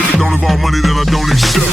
If it don't involve money, then I don't accept.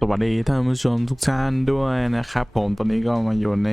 สวัสดีท่านผู้ชมทุกท่านด้วยนะครับ ผมตอนนี้ก็มาอยู่ใน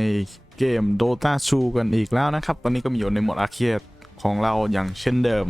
เกม Dota 2กันอีกแล้วนะครับ ตอนนี้ก็มาอยู่ในหมดอาเคดของเราอย่างเช่นเดิม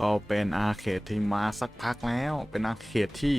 ก็เป็นอาเคดที่มาสักพักแล้ว เป็นอาเคดที่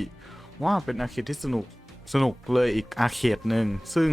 ว่าเป็นอาเคดที่สนุกสนุกเลยอีกอาเคดหนึ่งซึ่ง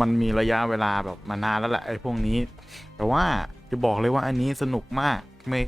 มันมีระยะเวลาแบบมานานแล้วแหละไอ้พวกนี้ แต่ว่า จะบอกเลยว่าอันนี้สนุกมากไม่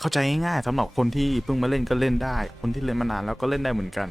เข้าใจง่ายๆสำหรับคนที่เพิ่งมาเล่นก็เล่นได้ คนที่เล่นมานานแล้วก็เล่นได้เหมือนกัน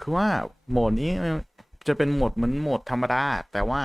คือว่าโหมดนี้จะเป็นโหมดเหมือนโหมดธรรมดา แต่ว่า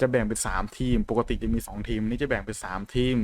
จะแบ่งเป็นสามทีม ปกติจะมีสองทีม นี่จะแบ่งเป็นสามทีม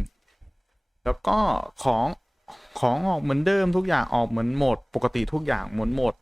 แล้วก็ของของออกเหมือนเดิมทุกอย่างออกเหมือนโหมด ปกติทุกอย่างเหมือนโหมด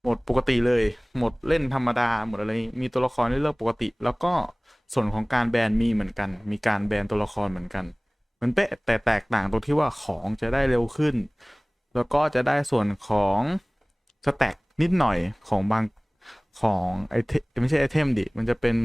โหมดปกติเลยโหมดเล่นธรรมดา หมดอะไร มีตัวละครให้เลือกปกติ แล้วก็ ส่วนของการแบนมีเหมือนกัน มีการแบนตัวละครเหมือนกันเหมันเป๊ะแต่แตกต่างตรงที่ว่าของจะได้เร็วขึ้น แล้วก็จะได้ส่วนของสแต็กนิดหน่อยของบางของไอเทมไม่ใช่ไอเทมดิ มันจะเป็น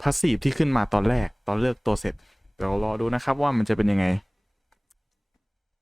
พาสซีฟที่ขึ้นมาตอนแรกตอนเลือกตัวเสร็จ เดี๋ยวรอดูนะครับว่ามันจะเป็นยังไง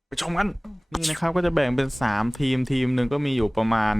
ไปชมกัน นี่นะครับก็จะแบ่งเป็นสามทีมทีมหนึ่งก็มีอยู่ประมาณ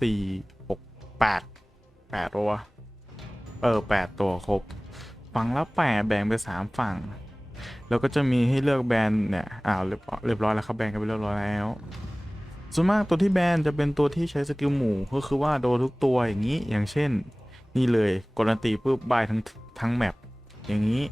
สี่หกแปดแปดตัว เออแปดตัวครบ ฝั่งละแปดแบ่งเป็นสามฝั่ง แล้วก็จะมีให้เลือกแบรนด์เนี่ยอ้าวเรียบร้อยแล้วครับแบนกันไปเรียบร้อยแล้วส่วนมากตัวที่แบนจะเป็นตัวที่ใช้สกิลหมู่ก็คือว่าโดนทุกตัวอย่างนี้อย่างเช่น นี่เลยกดอันตีปุ๊บบายทั้งทั้งแมปอย่างนี้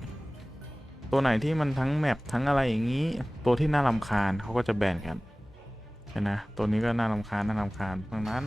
ตัวไหนที่มันทั้งแมปทั้งอะไรอย่างนี้ ตัวที่น่ารำคาญเขาก็จะแบนกันนะตัวนี้ก็น่ารำคาญน่ารำคาญดังนั้น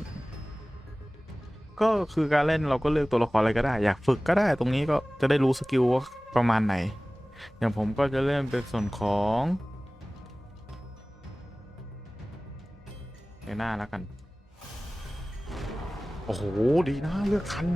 ก็คือการเล่นเราก็เลือกตัวละครอะไรก็ได้ อยากฝึกก็ได้ตรงนี้ก็จะได้รู้สกิลว่าประมาณไหน อย่างผมก็จะเริ่มเป็นส่วนของในหน้าแล้วกัน โอ้โห ดีนะ เลือกทัน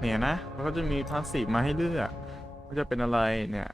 เนี่ยนะแล้วก็จะมีพาสซีฟมาให้เลือกว่าจะเป็นอะไรเนี่ย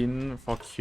in for Q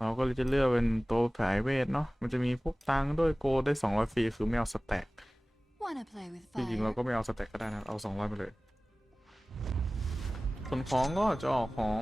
เราก็เลยจะเลือกเป็นตัวสายเวทเนาะ มันจะมีพวกตังค์ด้วยโกลได้200ฟรีคือไม่เอาสแต็ก Wanna play with จริงๆเรา fire? ก็ไม่เอาสแต็กก็ได้นะ เอา 200ไปเลยส่วนของก็จะออกของ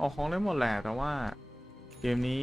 ออกของได้หมดแหละแต่ว่าเกมนี้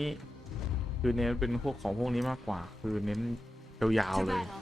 คือเน้นเป็นพวกของพวกนี้มากกว่า คือเน้นยาว To ๆเลย battle.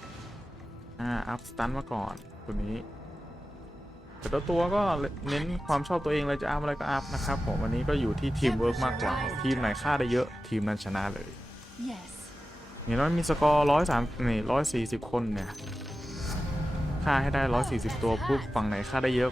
อ่า อัพสตันมาก่อนตัวนี้ แต่ตัวตัวก็เน้นความชอบตัวเองเลยจะอัพอะไรก็อัพนะครับผมวันนี้ก็อยู่ที่ทีมเวิร์กมากกว่า ทีมไหนฆ่าได้เยอะทีมนั้นชนะเลย Yes. อย่างน้อยมีสกอร์ร้อยสามนี่ร้อยสี่สิบคนเนี่ยฆ่าให้ได้ร้อยสี่สิบตัวปุ๊บฝั่งไหนฆ่าได้เยอะ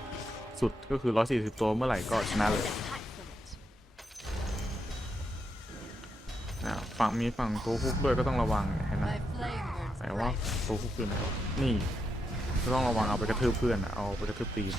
สุดก็คือร้อยสี่สิบตัวเมื่อไหร่ก็ชนะเลยอ่าฝั่งมีฝั่งตัวฮุกด้วยก็ต้องระวังเห็นไหม My flame burns แต่ว่า bright. ตัวฮุกคือไหนนี่ก็ ต้องระวังเอาไปกระทืบเพื่อนเอาไปกระทืบตีน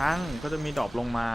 ตั้งก็จะมีดอปลงมา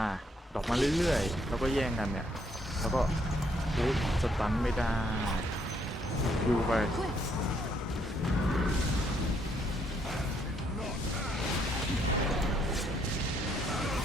ดอปมาเรื่อยๆ แล้วก็แย่งกันเนี่ย แล้วก็อุ๊ยสตันไม่ได้ดูไป Quick.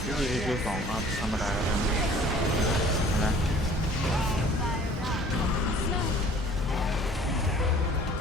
ก็คือคือสองครับธรรมดาแล้วกันะ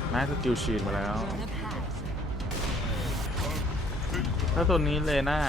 แม่สกิลชีนมาแล้ว ถ้าตัวนี้เลน่า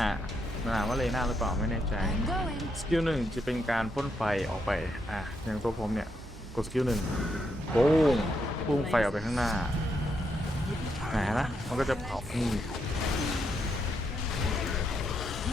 มันานว่าเลน่าหรือเปล่าไม่แน่ใจ สกิลหนึ่งจะเป็นการพ่นไฟออกไป อะ อย่างตัวผมเนี่ย กดสกิลหนึ่งโป้งพุ่งไฟออกไปข้างหน้าไหนนะมันก็จะเผานี่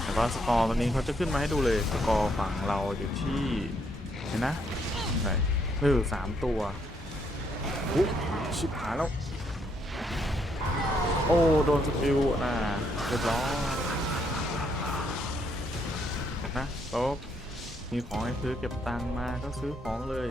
แต่ว่าสกอร์ตอนนี้เขาจะขึ้นมาให้ดูเลยสกอร์ฝั่งเราอยู่ที่เห็นนะไหนเออสามตัวอุ๊ชิบหายแล้ว โอ้ โดนสกิลน่ะ เรียบร้อยนะแล้วมีของให้ซื้อเก็บตังค์มาก็ซื้อของเลย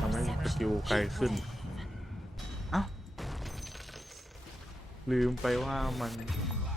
ทำให้สกิลไกลขึ้นเอ้าลืมไปว่ามัน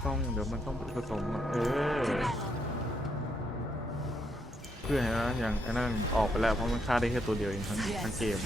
ต้องเดี๋ยวมันต้องผสมเออเพื่อให้นะอย่างไอ้นั่นออกไปแล้วเพราะมันฆ่าได้แค่ตัวเดียวเองทั้งทั้งเกม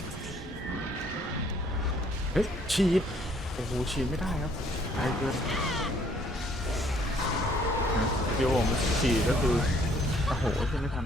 เฮ้ยฉีด โอ้โหฉีดไม่ได้ครับไกลเกินเดี๋ยวผมฉีดก็คือโอ้โหช่วยไม่ทัน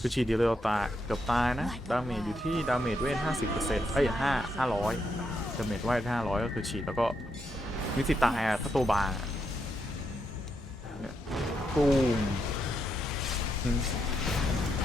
คือฉีดเดียวเราตายเกือบตายนะ ดาเมจอยู่ที่ดาเมจเวท50%เอ้ย5 500 ดาเมจเวท500 ก็คือฉีดแล้วก็มิสิตายอะถ้าตัวบางเนี่ยกูมอืม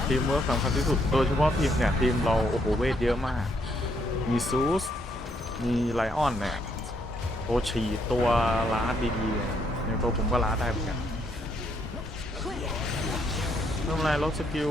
ทีมเวิร์กสำคัญที่สุด โดยเฉพาะทีมเนี่ย ทีมเราโอ้โหเวทเยอะมาก มีซูส มีไลออนเนี่ยตัวฉีดตัวลาดดีๆเนี่ยอย่างตัวผมก็ลาดได้เหมือนกันเริ่มอะไรลดสกิล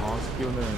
อ๋อสกิลหนึ่ง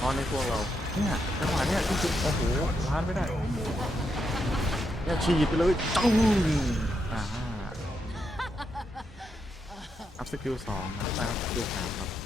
อ๋อในพวกเราเนี่ยจังหวะเนี่ยที่จริงโอ้โหลาดไม่ได้เนี่ยฉีดไปเลยจุ้งอ่าอัพสกิลสองนะครับอัพสกิลสามครับ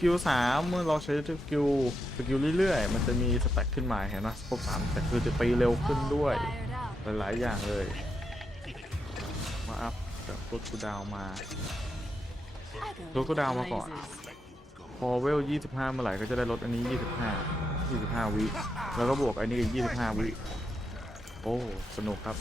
กิลสามเมื่อเราใช้สกิลสกิลเรื่อยๆ มันจะมีสแต็กขึ้นมาเห็นไหมครบสามแต่คือจะตีเร็วขึ้นด้วย หลายๆอย่างเลย มาอัพจากลดกูดาวมาลดกูดาวมาก่อน พอเวล 25 เมื่อไหร่ก็จะได้ลดอันนี้ 25 25 วิ แล้วก็บวกอันนี้อีก 25 วิ โอ้ สนุกครับ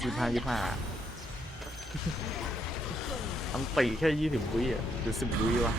25 25ทำตีแค่ 20 วิอะหรือ 10 วิวะ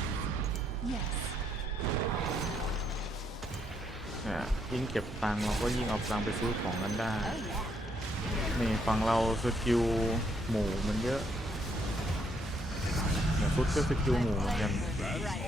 เนี่ยยิ่งเก็บตังค์เราก็ยิ่งเอาตังค์ไปซื้อของกันได้ Oh yeah. นี่ฝั่งเราสกิลหมูมันเยอะเนี่ยฟุตก็สกิลหมูเหมือนกัน Right.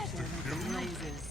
I go blazes.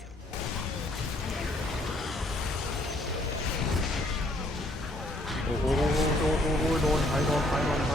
โอ้โหโดนโดนโดนโดนไปโดนไปโดนไป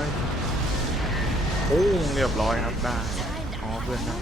โอ้เรียบร้อยครับได้ อ๋อเพื่อนได้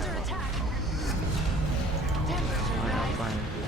ไปไป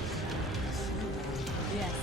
Yes.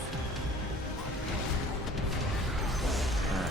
อ่า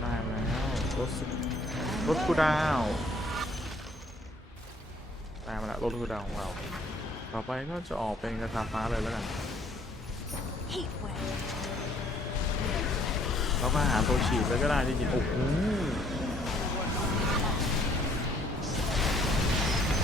ได้แล้วรถสุรถกูดาวได้มาแล้วรถกูดาวของเรา ต่อไปก็จะออกเป็นกระทาฟ้าเลยแล้วกัน Heat wave. เราก็หาตัวฉีดแล้วก็ได้จริงๆโอ้โห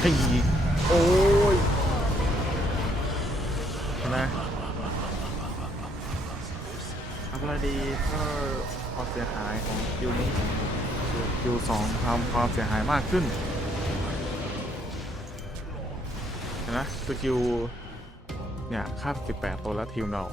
ไอ้โอ้ย นไหมทำอะไรดีก็ความเสียหายของคิวนี้คิวสองทำความเสียหายมากขึ้นเห็นไหมสกิลเนี่ยค่า18 ตัวแล้วทีมเรา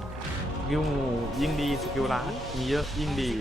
สกิลยิ่งดีสกิลล้ามีเยอะยิ่งดี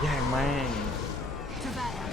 แย่งแม่ง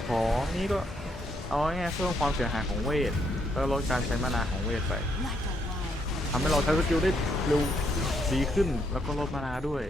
ขอนี่ก็เอาง่ายๆเพิ่มความเสียหายของเวทแล้วลดการใช้มานาของเวทไป ทำให้เราใช้สกิลได้เร็วดีขึ้น แล้วก็ลดมานาด้วย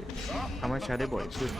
ทำให้ใช้ได้บ่อยขึ้น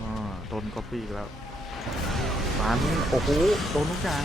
อ่าโดนก๊อปปี้อีกแล้วร้านโอ้โหโดนทุกอย่าง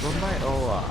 โดนไม่โอ้อะ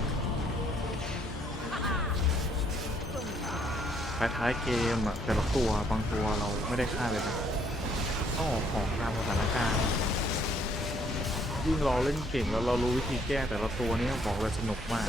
ท้ายๆเกมอะแต่ละตัวบางตัวเราไม่ได้ค่าเลยนะต้องออกของตามสถานการณ์ ยิ่งเราเล่นเก่งแล้วเรารู้วิธีแก้แต่ละตัวนี้บอกเลยสนุกมาก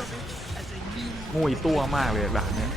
งูอีตัวมากเลยด่านเนี้ย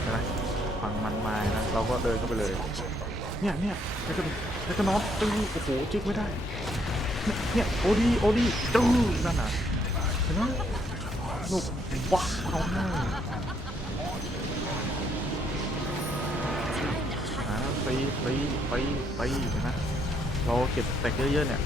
ใช่ไหมฟังมันมานะเราก็เดินเข้าไปเลย เนี่ยเนี่ยแล้วก็แล้วก็น็อตตื้อโอ้โหจิกไม่ได้ เนี่ยโอดีโอดีตื้อนั่นน่ะเห็นไหมสนุกว้าวเอาหน้าอ่าตีตีตีตีเห็นไหมเราเก็บแตกเยอะๆเนี่ย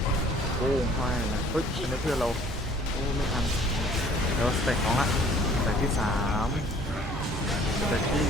โอ้ใช่นะเฮ้ยอันนี้เพื่อนเราโอ้ไม่ทันเดี๋ยวสเต็กของละสเต็กที่สามสเต็กที่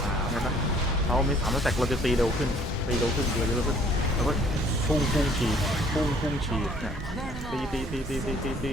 สามเห็นะเรามีสามสเต็กเราจะตีเร็วขึ้นตีเร็วขึ้นตีเร็วขึ้นแล้วก็พุ่งพุ่งฉีดพุ่งพุ่งฉีดเนี่ยตีตีตีตีตีตีตี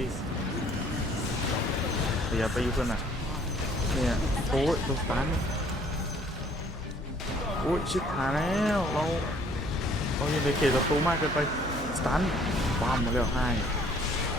ตีอย่าตีเพื่อนอะเนี่ยโอ้ยโดนสตันโอ้ยชิบหายแล้วเรา เราอยู่ในเขตศัตรูมากเกินไปสตันบ้ามมาเร็วให้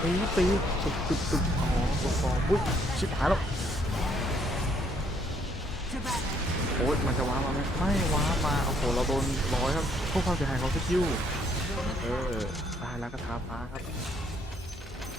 ตีตีตึกตึกตึกอ๋อตัวฟองอุ้ยชิบหายแล้วโอ้ยมันจะว้ามาไหมไม่ว้ามาโอ้โหเราโดนร้อยครับพวกความเสียหายของสกิลเออตายแล้วก็ท้าฟ้าครับ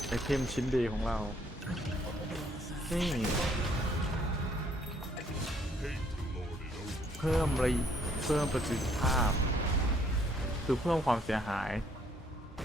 ไอเทมชิ้นดีของเรานี่เพิ่มระยเพิ่มประสิทธิภาพ คือเพิ่มความเสียหาย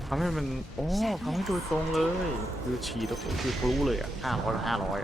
ทำให้มันโอ้ทำให้โดยตรงเลยคือฉีดแล้วผมคือรู้เลยอะห้าร้อยห้าร้อย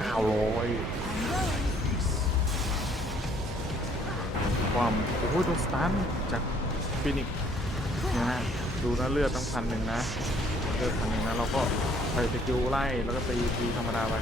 ห้าร้อยความโอ้โหโดนสตันจากฟินิกซ์เนี่ยนะดูนะเลือดตั้งพันหนึ่งนะเลือดพันหนึ่งนะเราก็ใส่สกิลไล่แล้วก็ตีตีธรรมดาไป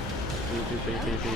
ตีตีตีตีตี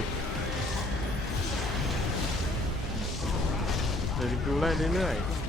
เดี๋ยวดูไล่เรื่อยๆ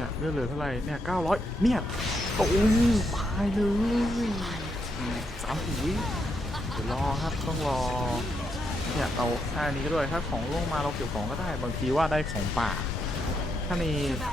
เนี่ยเลือดเหลือเท่าไหร่เนี่ยเก้าร้อยเนี่ยโอ้ตายเลยสามสิบวิเดี๋ยวรอครับต้องรอเนี่ยเอาท่านี้ก็ด้วยถ้าของล่วงมาเราเก็บของก็ได้บางทีว่าได้ของป่า ถ้าใน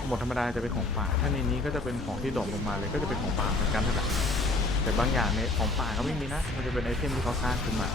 หมดธรรมดาจะเป็นของป่า ถ้าในนี้ก็จะเป็นของที่ดรอปลงมาเลยก็จะเป็นของป่าเหมือนกันนั่นแหละแต่บางอย่างในของป่าก็ไม่มีนะ มันจะเป็นไอเทมที่เขาสร้างขึ้นมา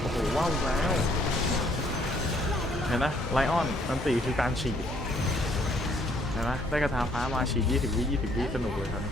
โอ้โหว้าวแล้วเห็นนะไลออนนันตีคือการฉีด เห็นไหมได้กระทาฟ้ามาฉีด20 วิ20 วิสนุกเลยครับ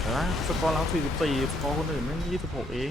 เห็นไหมสกอร์เรา44สกอร์คนอื่นแม่ง26 เอง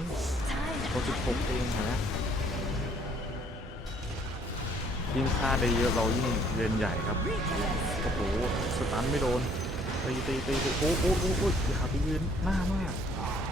เรา16เองเห็นไหมยิ่งค่าได้เยอะเรายิ่งเรียนใหญ่ครับ โอ้โห สตันไม่โดน ตีตีตีตีโอ้โหโอ้โหโอ้โหอย่าไปยืนหน้ามาก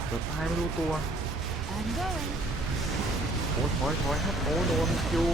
เดี๋ยวตายไม่รู้ตัว I'm going. โอ้ถอยถอยครับโอ้โดนคิว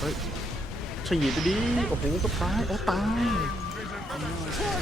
เฮ้ยฉีดไปดิ โอ้โหก็ตาย โอ้ตาย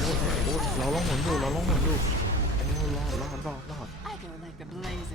โอ้โหเราล่องหนอยู่เราล่องหนอยู่โอ้รอดรอดรอดรอด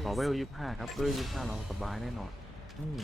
ต่อเวลยี่ห้าครับเวลยี่ห้าเราสบายแน่นอนนี่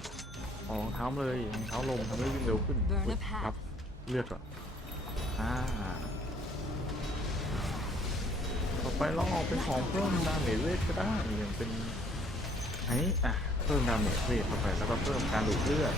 อารองเท้าเลยรองเท้าลงทำให้วิ่งเร็วขึ้นครับเลือดก่อนอ่าต่อไปลองออกเป็นของเพิ่มดาเมจเวทก็ได้อย่างเป็นไอ้อะเพิ่มดาเมจเวทเข้าไปแล้วก็เพิ่มการดูดเลือด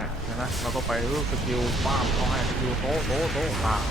นะนไหมเราก็ไปรูปสกิลป้ามเขาให้สกิลโตโตโตตาย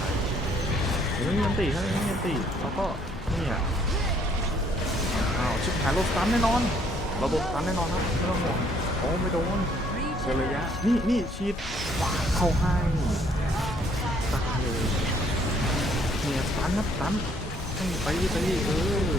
เดี๋ยวไม่มีอันตีถ้าไม่มีอันตีเราก็นี่อะอ้าวชิบหายโดนสตันแน่นอน เราโดนสตันแน่นอนครับไม่ต้องห่วงโอ้ไม่โดนเจอระยะนี่นี่ชีดเข้าให้ตายเลยเนี่ยสตันนะสตันไปไปเออ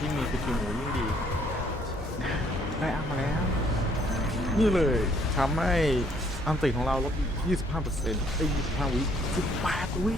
ยิ่งมีสกิลหมูยิ่งดีอัพมาแล้ว นี่เลยทำให้อันติของเราลด25เอร์เซ็นต์ไอ้25 วิ18 วิ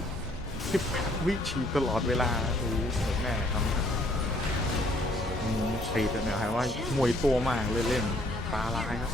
18 วิฉีดตลอดเวลาโอ้โหสนุกแน่ครับอืมฉีดเนี่ยครับว่ามวยตัวมากเลยเล่นตาลายครับ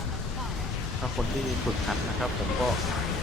ถ้าคนที่ฝึกหัดนะครับ ผมก็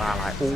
ตาลายโอ้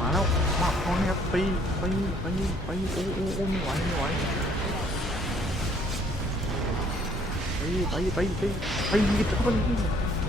มาแล้วมาพอเนี่ยครับตีตีตีตีโอ้โอ้โอ้ไม่ไหวไม่ไหว ไปไปไปไปไปหยิบเข้าไป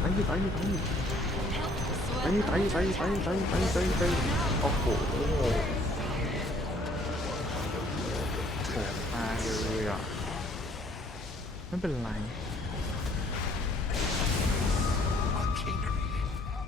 ไปไปไปไปไปไปไปไปไปไปไปโอ้โหโหตายเลยอะไม่เป็นไร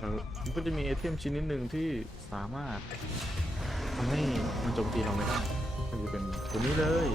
เออมันก็จะมีไอเทมชิ้นนิดหนึ่งที่สามารถทำให้มันโจมตีเราไม่ได้ก็จะเป็นตัวนี้เลย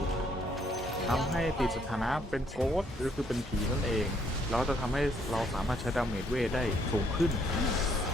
ทำให้ติดสถานะเป็นโกดหรือคือเป็นผีนั่นเองแล้วจะทำให้เราสามารถใช้ดาเมจเวทได้สูงขึ้น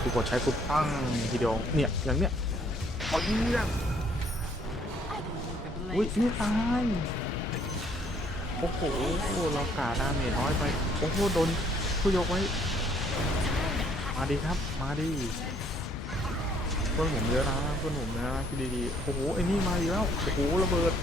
คือกดใช้ปุ๊บปั้งทีเดียวเนี่ยอย่างเนี้ยปอเรื่องอุ้ยนี่ตายโอ้โหเรากาดาเมจน้อยไปโอ้โหโดนผู้ยกไว้ มาดีครับ มาดีเพื่อนผมเยอะนะเพื่อนผมนะคิดดีๆโอ้โหไอ้นี่มาอีกแล้วโอ้โหระเบิด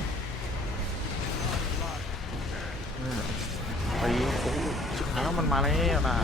มาแล้วนะ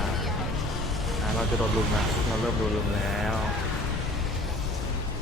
อะเราจะโดนลุมแล้วเราเริ่มโดนลุมแล้ว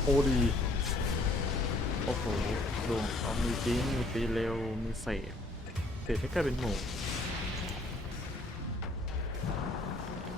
โอ้ดีโอ้โหดวงเขามีจริงมีตีเร็วมีเศษเศษที่กลายเป็นหมู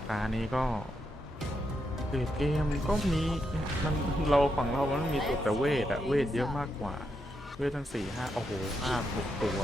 ตานี้ก็เศษเกมก็มีมันเราฝั่งเรามันมีตัวแต่เวทอะเวทเยอะมากกว่า เวททั้งสี่ห้าโอ้โหห้าหกตัว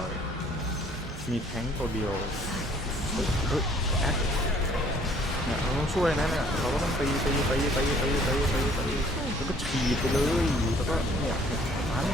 มีแท้งตัวเดียวเฮ้ย เฮ้ยแอดเนี่ยเราต้องช่วยนะเนี่ยเราก็ต้องตีตีตีตีตีตีตีตีแล้วก็ฉีดไปเลยแล้วก็เนี่ยมัน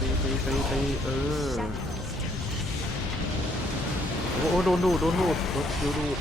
ตีตีตีตีเออโอ้โหโดนดูดโดนดูดโดนคิวดูด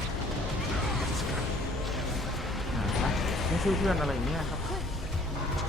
นะไม่ช่วยเพื่อนอะไรอย่างเงี้ยครับ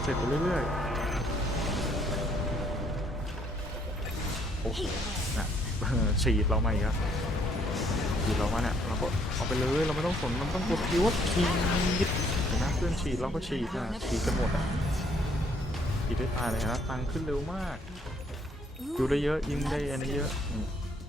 เสร็จไปเรื่อยๆโอ้โหนะฉีดเรามาอีกครับ ฉีดเรามาเนี่ยเราก็เอาไปเลยเราไม่ต้องสนมันต้องกดคิวว่าฉีดเห็นไหมเพื่อนฉีดเราก็ฉีดนะฉีดกันหมดอะฉีดได้ตายเลยนะตังค์ขึ้นเร็วมากดูได้เยอะยิงได้อันนี้เยอะอืม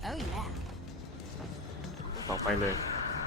Oh yeah. ต่อไปเลย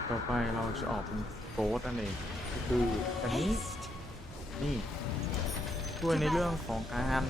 ต่อไปเราจะออกเป็นโกดนั่นเองคืออันนี้นี่ ช่วยในเรื่องของการ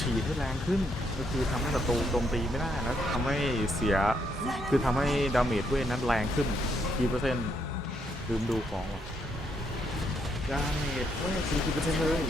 ฉีดให้แรงขึ้น ก็คือทำให้ศัตรูโจมตีไม่ได้แล้วทำให้เสียคือทำให้ดาเมจเวทนั้นแรงขึ้นกี่เปอร์เซ็นต์ลืมดูของว่ะดาเมจเวทสี่สิบเปอร์เซ็นต์เลย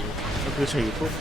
ก็คือฉีดปุ๊บ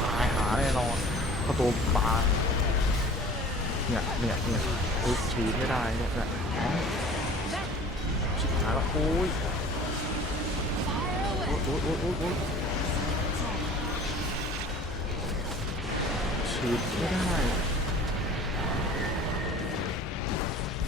ตายหาแน่นอนศัตรูบางเนี่ยเนี่ยเนี่ยปุ๊บฉีดไม่ได้เนี่ยเนี่ยอ๋อชิบหายแล้วโอ้ยโอ้ยโอ้ยโอ้ย โอ้ยโอ้ยฉีดไม่ได้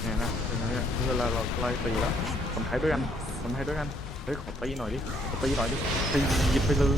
เนี่ยนะเป็นไงเนี่ยเวลาเราไล่ตีแล้วคนไทยด้วยกันคนไทยด้วยกันเฮ้ยขอตีหน่อยดิขอตีหน่อยดิตีไปเลย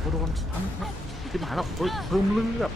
โอ้โดนซ้ำครับที่หายแล้วเฮ้ยเพิ่มเลือด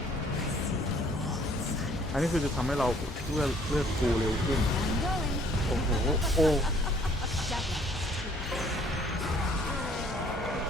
อันนี้คือจะทำให้เราเลือดเลือดฟูเร็วขึ้นโอ้โหโอ้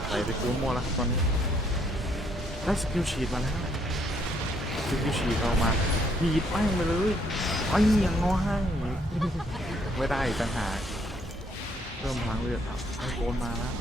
ใส่ไปคูณมัวแล้วตอนนี้ได้สกิลฉีดมาแล้ว สกิลฉีดเอามาฉีดแป้งไปเลยไอ้ยังงอให้ ไม่ได้ต่างหากเพิ่มพลังเลือดครับโกนมาแล้ว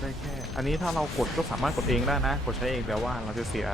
ได้แค่ อันนี้ถ้าเรากดก็สามารถกดเองได้นะ กดใช้เองแต่ว่าเราจะเสีย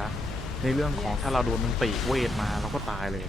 ในเรื่องของถ้าเราโดนมันติเวทมาเราก็ตายเลย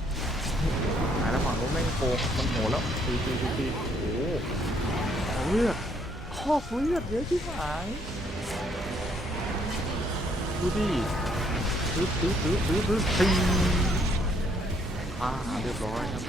หายแล้วฝั่งนู้นแม่งโกงมันโหแล้วตีตีตีตีโอ้โหเอาเลือดคอกเลือดเยอะที่หาย ดูดิ ตื้อตื้อตื้อตื้อตื้อตีอ่าเรียบร้อยครับ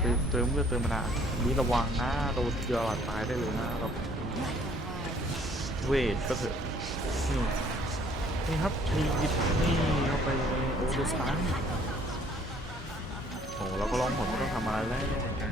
เติมเติมเลือดเติมมานาวมีระวังนะโดนเกลือหลอดตายได้เลยนะเราเวทก็เถอะนี่นี่ครับทียิดนี่เข้าไปโอ้ดูสตันโอ้เราก็ร้องผมไม่ต้องทำอะไรแล้ว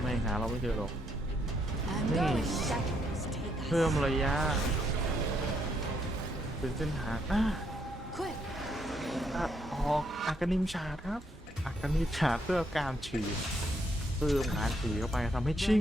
ไม่หาเราไม่เจอหรอก I'm Hey. going. เพิ่มระยะเป็นเส้นทางอะ ตัดออกอากานิมชาดครับอากานิมชาดเพื่อการฉีดเพิ่มการฉีดเข้าไปทำให้ชิ่ง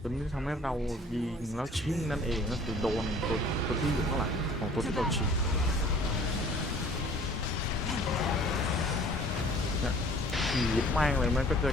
ตัวนี้ทำให้เรายิงแล้วชิ่งนั่นเองก็คือโดนตัวตัวที่อยู่ข้างหลังของตัวที่เราฉีดเนี่ยฉีดแม่งเลยมันก็จะ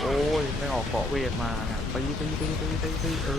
โอ้ยไม่ออกเกาะเวทมาเนี่ยตีตีตีตีตีตีเอ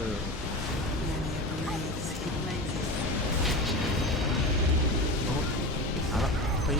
อ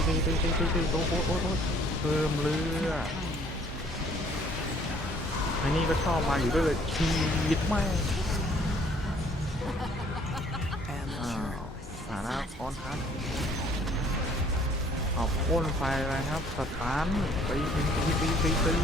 ตีตีตีตีตีโอ้โหโอ้โหโอ้ยเพิ่มเลือดไอ้นี่ก็ชอบมาอยู่ด้วยเลยฉีดแม่งอ้าวฐานะออนทันเอาพ่นไฟไปครับสตาร์ทตีตีตีตีตีตี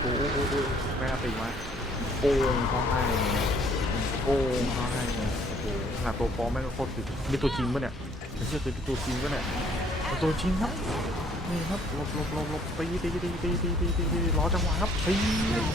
โอ้โหโอ้โหโอ้โหแม่ตีมาโป่งเขาให้โป่งเขาให้โอ้โหขนาดตัวปลอมแม่งก็โคตรถึงมีตัวจริงปะเนี่ยไม่ใช่ตัวตัวจริงปะเนี่ย ตัวจริงครับนี่ครับหลบหลบหลบหลบตีตีตีตีตีตีตีตีรอจังหวะครับตี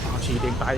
อ้าฉีดเองตาย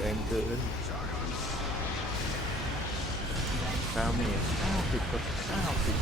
แรงเกินดาเมจ90กับ90ดาสิบ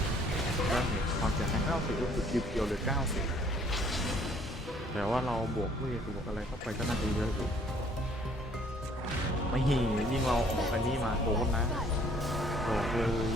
เก้าหมจความเสียหาย90ก็คือคิวเดียวเลย90แต่ว่าเราบวกเวทบวกอะไรเข้าไปก็น่าจะเยอะอยู่ไม่หียิ่งเราออกอันนี้มาโดนนะบอกเลย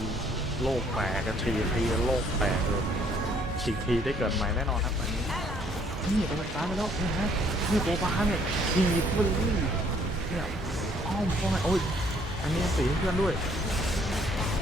โลกแตกกันทีทีโลกแตกเลยฉีกทีได้เกิดใหม่แน่นอนครับอันนี้นี่ไปตามไปแล้วนี่ฮะนี่โบบาเนี่ยทีบไปเลยเนี่ยอ้อมเข้ามาโอ้ยอันนี้สีให้เพื่อนด้วย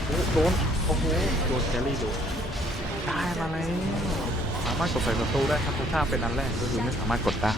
โอ้โดนโอ้โหโดนแคลรี่โดนได้มาแล้วสามารถกดใส่ศัตรูได้ครับถ้าเป็นอันแรกก็คือไม่สามารถกดได้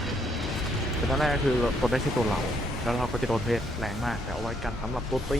เป็นอันแรกก็คือกดได้แค่ตัวเรา แล้วเราก็จะโดนเพศแรงมากแต่เอาไว้กันสำหรับตัวตี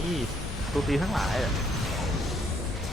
ตัวตีทั้งหลาย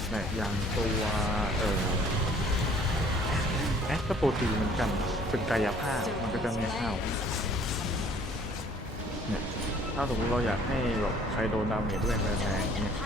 อะเนี่ยอย่างตัวเออแอคก็ตัวตีเหมือนกันเป็นกายภาพมันก็จะไม่เข้าเนี่ยถ้าสมมติเราอยากให้แบบใครโดนดาเมจด้วยแรงๆเนี่ย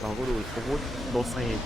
เราก็ดูอาวุธโดนเซก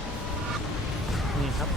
นี่ครับ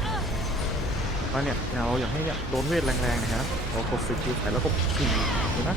แล้วเนี่ยเราอยากให้เนี่ยโดนเวทแรงๆนะครับเรากดสกิลใส่แล้วก็ขี่เห็นไหม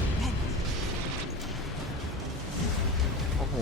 โอ้โห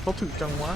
เขาถึกจังวะ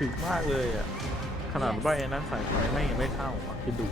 ถึกมากเลยอะ ขนาดใบนะสายไฟไม่ไม่เข้าอะคิดดู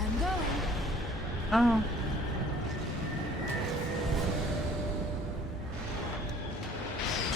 I'm going. อ้าว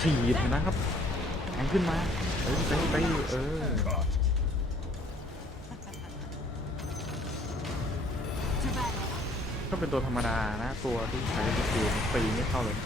ฉีดนะครับแข็งขึ้นมาเอ้ยไปไปเออก็เป็นตัวธรรมดานะ ตัวที่ใช้สกิลตีไม่เข้าเลย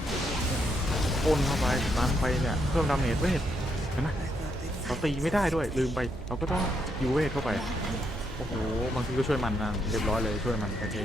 อ้นเข้าไปนั้นไปเนี่ยเพิ่มดาเมจเวทเห็นไหมเราตีไม่ได้ด้วยลืมไป เราก็ต้องยูเวทเข้าไป โอ้โหบางทีก็ช่วยมันนะเรียบร้อยเลยช่วยมันโอเค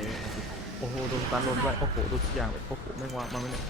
โอ้โหโดนตันโดนไปโอ้โหโดนทุกอย่างเลยโอ้โหไม่งวางมาไม่เนี่ย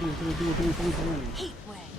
ดูดูดูดูดูดู Heat wave.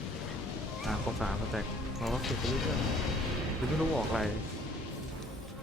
อ่าข้อสามแตกเราก็เก็บไปเรื่อยๆหรือไม่รู้ออกอะไร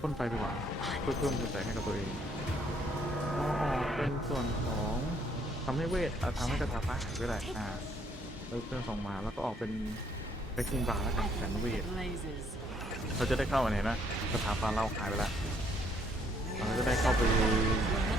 พ่นไปดีกว่าเพื่อเพิ่มสแต็กให้กับตัวเองอ๋อเป็นส่วนของ ทำให้เวทอะทำให้กระทาฟ้าหายไปได้อ่าเลิกเครื่องสองมาแล้วก็ออกเป็นเบคกิ้งบาร์แล้วกันแสนเวท Blazes. เราจะได้เข้าอันไหนนะสถาบันเราหายไปแล้วเราจะได้เข้าไป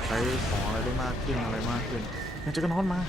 ใช้ของอะไรได้มากขึ้นอะไรมากขึ้นยังจะกระนอนมา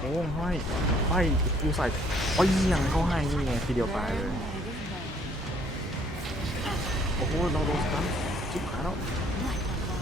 โอ้ห้อยห้อยกูใส่โอ้ยยังเขาให้นี่ไงทีเดียวตายเลย โอ้โหเราโดนสตันชิบหายแล้ว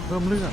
เพิ่มเลือด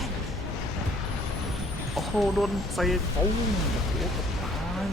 โอ้โหโดนใส่ปุ้งโอ้โหกับตาย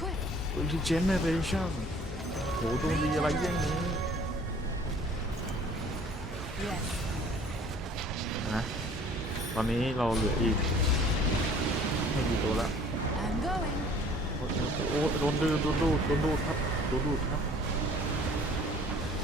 Quick. regeneration โอ้โหดวงดีอะไรอย่างนี้ Yes. นะตอนนี้เราเหลืออีกไม่กี่ตัวแล้ว I'm going. โอ้โหโอ้โหโดนดูดโดนดูดโดนดูดครับโดนดูดครับ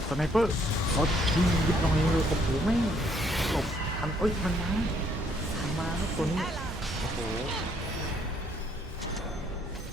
สไนเปอร์เขาทีบหน่อยเลยโอ้โหแม่งหลบทันเอ้ยมันมามันมาครับตัวนี้ โอ้โห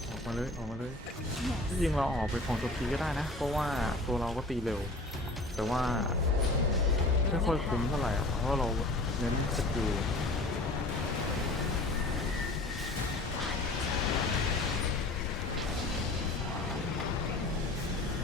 ออกมาเลยออกมาเลยที่จริงเราออกไปของตัวพีก็ได้นะ เพราะว่าตัวเราก็ตีเร็ว แต่ว่าไม่ค่อยคุ้มเท่าไหร่อะเพราะเราเน้นสกิล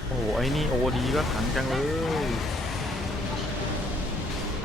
โอ้โหไอ้นี่โอดีก็ขังจังเลย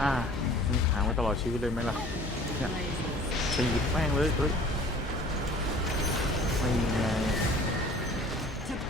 อ่ามีขังไว้ตลอดชีวิตเลยไหมล่ะเนี่ย Blazes. ตีแม่งเลยเอ้ยไม่ไง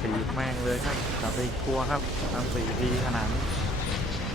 ตีแม่งเลยครับกลับไปกลัวครับทำสี่ทีขนาดนี้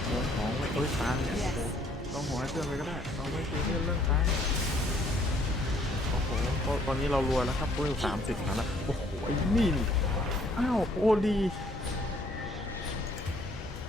โอ้ของไม่เอ้ยตังเนี่ยต้องหัวให้เพื่อนไปก็ได้เราไม่ตีเรื่องเรื่องตังโอ้โหตอนนี้เรารวยแล้วครับเพิ่มสามสิบแล้วโอ้โหไอ้นี่นี่อ้าวโอดี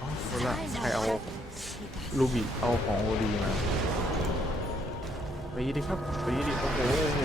อ๋อเอาละใครเอาลูบิเอาของโอดีมา ตีดิครับตีดิโอ้โหโอ้โห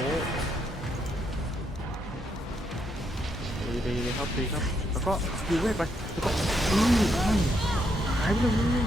ตีตีเลยครับตีครับ แล้วก็สกิลเวทไปแล้วก็อืมหายไปเลย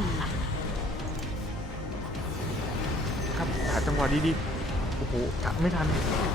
ครับหาจังหวะดีๆโอ้โหกะไม่ทัน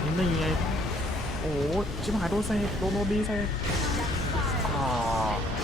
นี่ไม่ไงโอ้ชิบหายโดนเซฟโดนโดนดีเซฟอ่า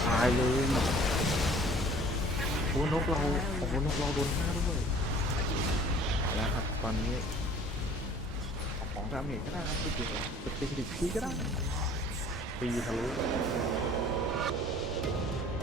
ตายเลยโอ้นกเราโอ้โหนกเราโดนฆ่าด้า ตอนนี้ของดาเมจก็ได้ครับตีตีจะตีตีตีก็ได้ตีทะลุ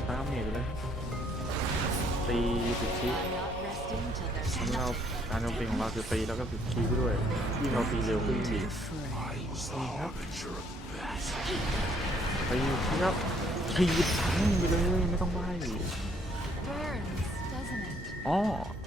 ดาเมจเลยตีติดชี้ I'm not resting till there's ทำให้เราการโจมตีของเราคือตีแล้วก็ติดชี้ไปด้วยยิ่งเราตีเร็วขึ้นยิ่งดีตีครับตีครับทีบทั้งไปเลยไม่ต้องใบ burns, doesn't it? อ๋อ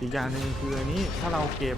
อีกอย่างหนึ่งคืออันนี้ถ้าเราเก็บ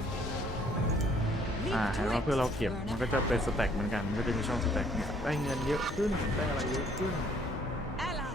อ่าเห็นว่าเพื่อเราเก็บมันก็จะเป็นสแต็กเหมือนกัน มันก็จะมีช่องสแต็กเนี่ยได้เงินเยอะขึ้นได้อะไรเยอะขึ้น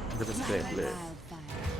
มันจะเป็นสเต็ก by เลย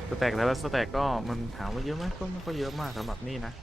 สแต็กแต่ละสแต็กก็มันถามว่าเยอะไหมก็ไม่ค่อยเยอะมากสำหรับนี่นะ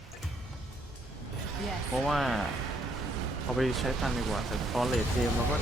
เพราะว่าเอาไปใช้ตังดีกว่าแต่ตอนเลทเกมเราก็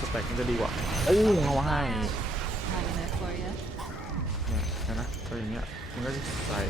สแต็กมันจะดีกว่าโอ้เอาให้เนี่ยนนะก็อย่างเงี้ยมันก็จะใส่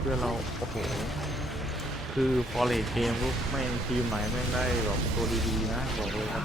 เพื่อเราโอ้โห คือพอเลทเกมปุ๊บไม่ทีมไหนไม่ได้แบบตัวดีๆนะบอกเลยครับ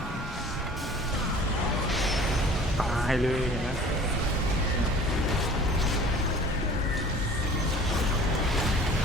ตายเลยเห็นไหม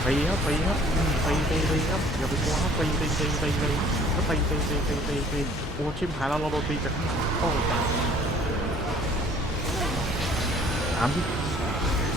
ตีครับตีครับอืมตีตีตีครับอย่าไปกลัวครับตีตีตีตีตีก็ตีตีตีตีตีตีโอ้ชิบหายแล้วเราโดนตีจากข้างหลังโอ้ตายสามที่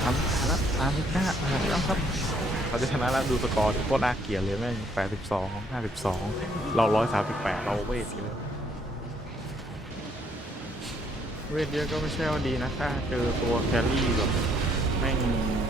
สามชนะสามที่ห้าชนะครับ เราจะชนะแล้วดูสกอร์ดิโคตรน่าเกลียดเลยแม่งแปดสิบสองห้าสิบสองเราร้อยสามสิบแปดเราเวทเลยเวทเยอะก็ไม่ใช่ว่าดีนะถ้าเจอตัวแครี่แบบแม่ง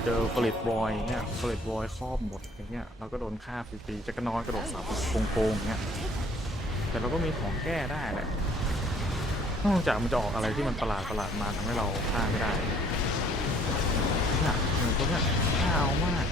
เจอเฟลิตบอยเนี่ยเฟลิตบอยครอบหมดอย่างเงี้ยเราก็โดนฆ่าฟรีๆจะกระนอนกระโดดสับโกงๆเงี้ยแต่เราก็มีของแก้ได้แหละนอกจากมันจะออกอะไรที่มันประหลาดประหลาดมาทำให้เราฆ่าไม่ได้เนี่ยหนึ่งตัวเนี้ยฆ่าเอามาก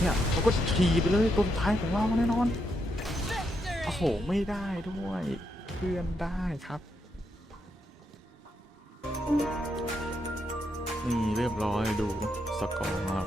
เนี่ยเราก็ขี่ไปเลยตัวสุดท้ายของเราแน่นอน โอ้โห ไม่ได้ด้วยเพื่อนได้ครับ นี่เรียบร้อยดูสกอร์ของเรา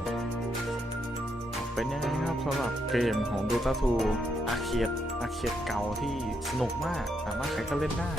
เป็นยังไงครับสำหรับเกมของ Dota 2อาเคียดอาเคียดเก่าที่สนุกมากสามารถใครก็เล่นได้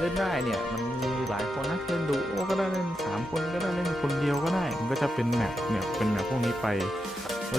เล่นได้เนี่ย มันมีหลายคนนะเล่นดูโอ้ก็ได้เล่น 3 คนก็ได้เล่นคนเดียวก็ได้ มันก็จะเป็นแมปเนี่ยเป็นแมปพวกนี้ไป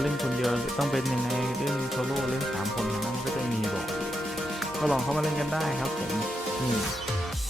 เล่นคนเดียวต้องเป็นยังไงเล่นโซโล่เล่น3คนนะมันก็จะมีบอกก็ลองเข้ามาเล่นกันได้ครับผมนี่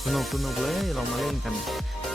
สนุกสนุกเลยลองมาเล่นกัน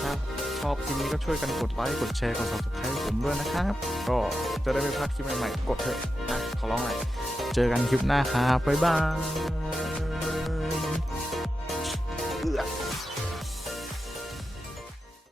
ถ้าชอบคลิปนี้ก็ช่วยกันกดไลค์กดแชร์กด subscribe ผมด้วยนะครับ ก็จะได้ไม่พลาดคลิปใหม่ๆ กดเถอะนะขอร้องหน่อยเจอกันคลิปหน้าครับบ๊ายบาย